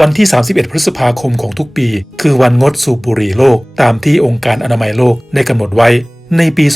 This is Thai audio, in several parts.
วันที่ 31 พฤษภาคมของทุกปี คือวันงดสูบบุหรี่โลก ตามที่องค์การอนามัยโลกได้กำหนดไว้ ในปี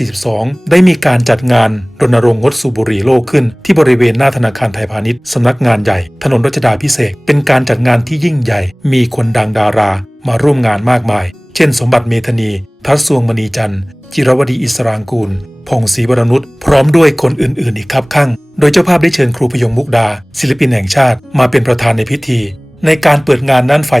2542 ได้มีการจัดงานรณรงค์งดสูบบุหรี่โลกขึ้น ที่บริเวณหน้าธนาคารไทยพาณิชย์สำนักงานใหญ่ ถนนรัชดาพิเศษเป็นการจัดงานที่ยิ่งใหญ่ มีคนดังดารา มาร่วมงานมากมาย เช่น สมบัติเมธนี ทัศสวงมณีจันทร์จิรวดีอิสรางกูล พงศรีวรนุชพร้อมด้วยคนอื่นๆ อีกครับข้างโดยเจ้าภาพได้เชิญครูพยงมุกดา ศิลปินแห่งชาติ มาเป็นประธานในพิธี ในการเปิดงานนั้นฝ่าย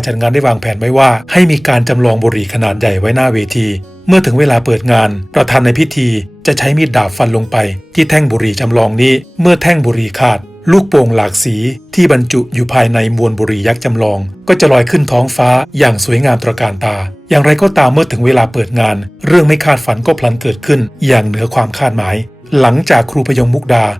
จัดงานได้วางแผนไว้ว่า ให้มีการจำลองบุหรี่ขนาดใหญ่ไว้หน้าเวที เมื่อถึงเวลาเปิดงาน ประธานในพิธี จะใช้มีดดาบฟันลงไป ที่แท่งบุหรี่จำลองนี้ เมื่อแท่งบุหรี่ขาด ลูกโป่งหลากสีที่บรรจุอยู่ภายในมวลบุรียักษ์จำลอง ก็จะลอยขึ้นท้องฟ้าอย่างสวยงามตระการตา อย่างไรก็ตามเมื่อถึงเวลาเปิดงาน เรื่องไม่คาดฝันก็พลันเกิดขึ้น อย่างเหนือความคาดหมาย หลังจากครูพยงมุกดา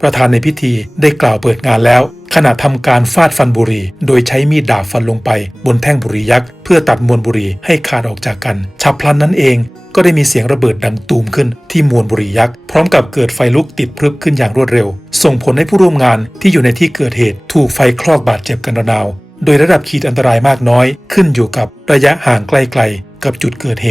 ประธานในพิธีได้กล่าวเปิดงานแล้วขณะทำการฟาดฟันบุหรี่โดยใช้มีดดาบฟันลงไป บนแท่งบุหรี่ยักษ์เพื่อตัดมวลบุหรี่ให้ขาดออกจากกัน ฉับพลันนั้นเองก็ได้มีเสียงระเบิดดังตูมขึ้นที่มวลบุหรี่ยักษ์พร้อมกับเกิดไฟลุกติดพรึบขึ้นอย่างรวดเร็ว ส่งผลให้ผู้ร่วมงานที่อยู่ในที่เกิดเหตุถูกไฟคลอกบาดเจ็บกันระนาว โดยระดับขีดอันตรายมากน้อย ขึ้นอยู่กับระยะห่างใกลๆกับจุดเกิดเห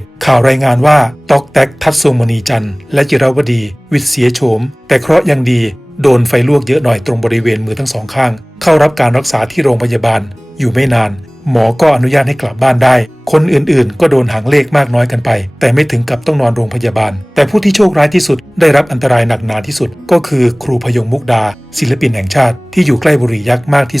ตุ ข่าวรายงานว่าตอกแตกทัศสวงมณีจันทร์และจิราวดี วิทย์เสียโฉม แต่เคราะห์ยังดี โดนไฟลวกเยอะหน่อยตรงบริเวณมือทั้งสองข้าง เข้ารับการรักษาที่โรงพยาบาล อยู่ไม่นาน หมอก็อนุญาตให้กลับบ้านได้ คนอื่นๆ ก็โดนหางเลขมากน้อยกันไป แต่ไม่ถึงกับต้องนอนโรงพยาบาล แต่ผู้ที่โชคร้ายที่สุด ได้รับอันตรายหนักหนาที่สุด ก็คือครูพยงมุกดา ศิลปินแห่งชาติ ที่อยู่ใกล้บุรียักษ์มากที่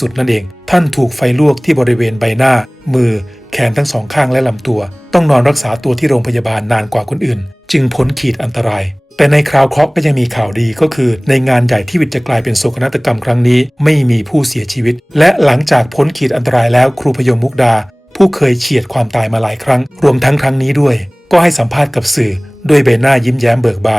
สุดนั่นเอง ท่านถูกไฟลวกที่บริเวณใบหน้า มือ แขนทั้งสองข้างและลำตัว ต้องนอนรักษาตัวที่โรงพยาบาลนานกว่าคนอื่น จึงพ้นขีดอันตราย แต่ในคราวเคราะห์ก็ยังมีข่าวดีก็คือ ในงานใหญ่ที่วิทย์จะกลายเป็นโศกนาฏกรรมครั้งนี้ ไม่มีผู้เสียชีวิต และหลังจากพ้นขีดอันตรายแล้วครูพยงมุกดา ผู้เคยเฉียดความตายมาหลายครั้ง รวมทั้งครั้งนี้ด้วย ก็ให้สัมภาษณ์กับสื่อ ด้วยใบหน้ายิ้มแย้มเบิกบา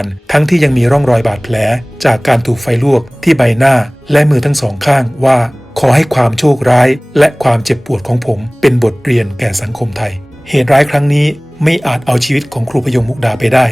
น ทั้งที่ยังมีร่องรอยบาดแผล จากการถูกไฟลวกที่ใบหน้า และมือทั้งสองข้างว่า ขอให้ความโชคร้าย และความเจ็บปวดของผม เป็นบทเรียนแก่สังคมไทย เหตุร้ายครั้งนี้ไม่อาจเอาชีวิตของครูพยงมุกดาไปได้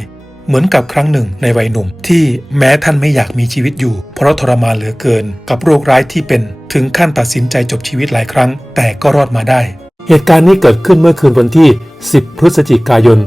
เหมือนกับครั้งหนึ่งในวัยหนุ่ม ที่แม้ท่านไม่อยากมีชีวิตอยู่ เพราะทรมานเหลือเกิน กับโรคร้ายที่เป็นถึงขั้นตัดสินใจจบชีวิตหลายครั้ง แต่ก็รอดมาได้ เหตุการณ์นี้เกิดขึ้นเมื่อคืนวันที่ 10 พฤศจิกายน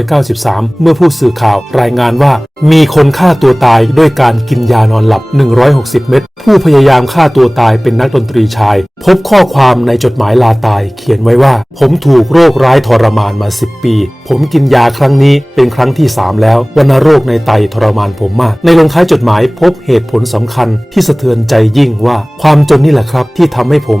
2493 เมื่อผู้สื่อข่าวรายงานว่า มีคนฆ่าตัวตายด้วยการกินยานอนหลับ 160 เม็ดผู้พยายามฆ่าตัวตายเป็นนักดนตรีชาย พบข้อความในจดหมายลาตายเขียนไว้ว่า ผมถูกโรคร้ายทรมานมา 10 ปี ผมกินยาครั้งนี้เป็นครั้งที่ 3 แล้ววัณโรคในไตทรมานผมมาก ในลงท้ายจดหมายพบเหตุผลสำคัญที่สะเทือนใจยิ่งว่า ความจนนี่แหละครับ ที่ทำให้ผม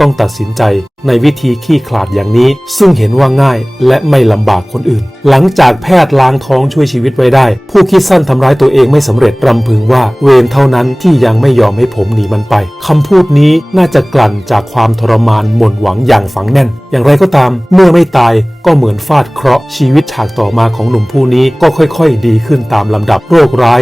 ต้องตัดสินใจ ในวิธีขี้ขลาดอย่างนี้ ซึ่งเห็นว่าง่ายและไม่ลำบากคนอื่น หลังจากแพทย์ล้างท้องช่วยชีวิตไว้ได้ ผู้คิดสั้นทำร้ายตัวเองไม่สำเร็จรำพึงว่าเวรเท่านั้นที่ยังไม่ยอมให้ผมหนีมันไปคำพูดนี้น่าจะกลั่นจากความทรมานหม่นหวังอย่างฝังแน่น อย่างไรก็ตาม เมื่อไม่ตายก็เหมือนฟาดเคราะห์ชีวิตฉากต่อมาของหนุ่มผู้นี้ก็ค่อยๆ ดีขึ้นตามลำดับโรคร้าย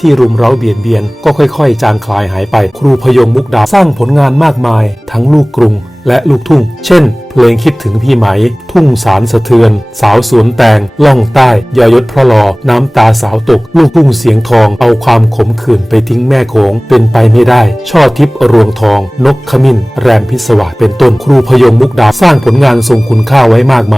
ที่รุมเร้าเบียดเบียน ก็ค่อยๆ จางคลายหายไป ครูพยงมุกดาสร้างผลงานมากมาย ทั้งลูกกรุง และลูกทุ่ง เช่น เพลงคิดถึงพี่ไหม ทุ่งสารสะเทือน สาวสวนแตง ล่องใต้ยอยศพระลอ น้ำตาสาวตก ลูกทุ่งเสียงทอง เอาความขมขื่นไปทิ้งแม่โขง เป็นไปไม่ได้ ช่อทิพย์รวงทอง นกขมิ้น แรมพิศวาสเป็นต้นครูพยงมุกดาสร้างผลงานทรงคุณค่าไว้มากม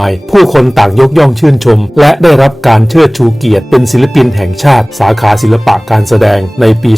าย ผู้คนต่างยกย่องชื่นชม และได้รับการเชิดชูเกียรติเป็นศิลปินแห่งชาติ สาขาศิลปะการแสดงในปี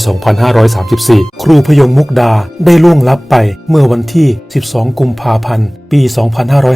2534 ครูพยงมุกดาได้ล่วงลับไปเมื่อวันที่ 12กุมภาพันธ์ ปี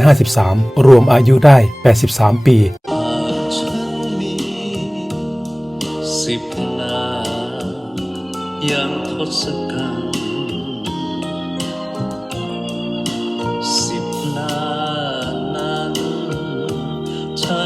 2553 รวมอายุได้ 83 ปีสิบาสิบนานั้น ฉั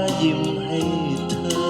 ายิ้ด้เธอ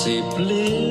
สิบเลี้